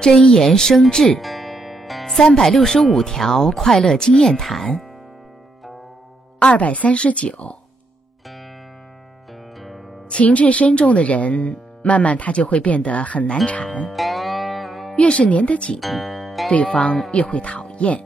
真言生智，三百六十五条快乐经验谈。二百三十九，情志深重的人，慢慢他就会变得很难缠。越是粘得紧，对方越会讨厌，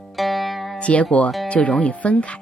结果就容易分开。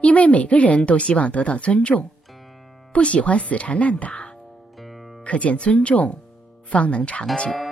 因为每个人都希望得到尊重，不喜欢死缠烂打，可见尊重方能长久。